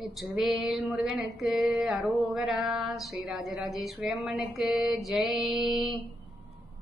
வெற்றிவேல் முருகனுக்கு அரோகரா ஸ்ரீராஜராஜேஸ்வரி அம்மனுக்கு ஜெய்.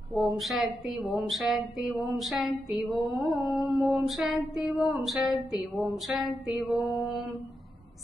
ஓம் சக்தி ஓம் சக்தி ஓம் சக்தி ஓம். ஓம் சக்தி ஓம் சக்தி ஓம் சக்தி ஓம்.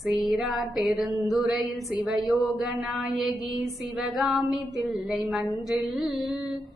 சீரார் பெருந்துரையில் சிவயோக நாயகி சிவகாமி தில்லை மன்றில்.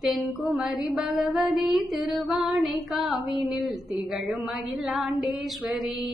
தென்குமரி பகவதி திருவானை காவினில் திகழும் அகிலாண்டேஸ்வரி.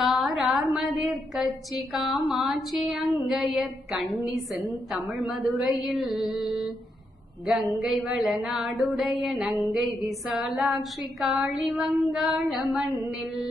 காரார் மதிர் கச்சி காமாட்சி அங்கையர் கண்ணி செந்தமிழ் மதுரையில். கங்கை வளநாடுடைய நங்கை விசாலாட்சி காளி வங்காள மண்ணில்.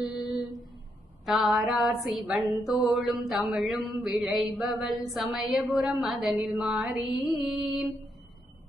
தாரார் சிவன் தோளும் தமிழும் விளைபவள் சமயபுரம் அதனில் மாறி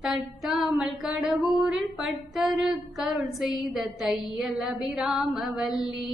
தட்டாமல் கடவுரில் பட்டரு கருள் செய்த தையல் அபிராமவல்லி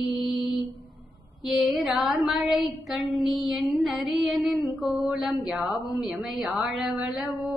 ஏறார் மழை கண்ணி என் அரியனின் கோலம் யாவும் எமை ஆழவளவோ?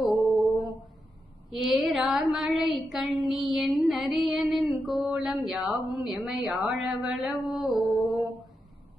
ஏறார் மழை கண்ணி என் அரியனின் கோலம் யாவும் எமை ஆழவளவோ?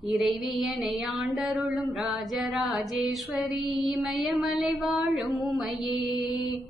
இறைவியனை ஆண்டருளும் ராஜராஜேஸ்வரி இமயமலை வாழும் உமையே.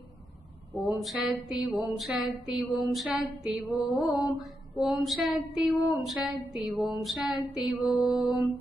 ஓம் சக்தி ஓம் சக்தி ஓம் சக்தி ஓம் ஓம் சக்தி ஓம் சக்தி ஓம் சக்தி ஓம்.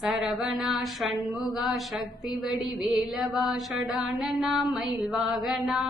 சரவணா ஷண்முகா சக்தி வடிவேலவா ஷடானனா மயில் வாகனா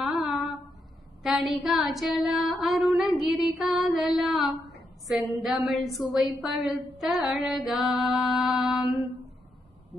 தணிகாச்சலா அருணகிரி காதலா. செந்தமிழ் சுவை பழுத்த அழகாம்.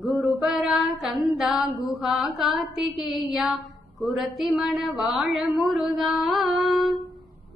குருபரா கந்தா குஹா கார்த்திகேயா குரத்தி மண வாழ முருகா.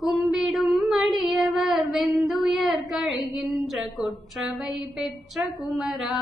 கும்பிடும் அடியவர் வெந்துயர் கழிகின்ற கொற்றவை பெற்ற குமரா.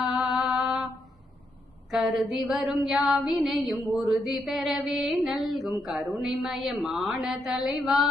கருதி வரும் யாவினையும் உறுதி பெறவே நல்கும் கருணைமயமான தலைவா.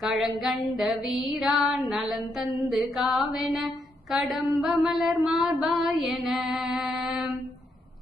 கழங்கண்ட வீரா நலன் தந்து காவென கடம்ப மலர் மார்பாயன.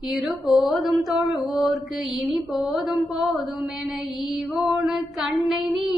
இரு போதும் தொழுவோர்க்கு இனி போதும் போதும் என ஈவோனு கண்ணை நீ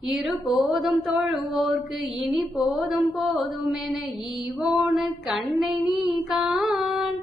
இரு போதும் தொழுவோர்க்கு இனி போதும் போதும் என ஈவோனு கண்ணை நீ கான்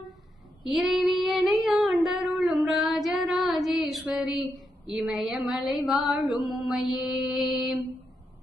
இறைவியனை ஆண்டருளும் ராஜராஜேஸ்வரி இமயமலை வாழும் உமையே.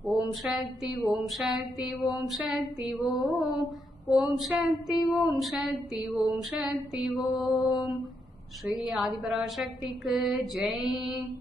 ஓம் சக்தி ஓம் சக்தி ஓம் சக்தி ஓம் ஓம் சக்தி ஓம் சக்தி ஓம் சக்தி ஓம் ஸ்ரீ ஆதிபராசக்திக்கு ஜெய்.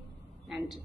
நன்றி.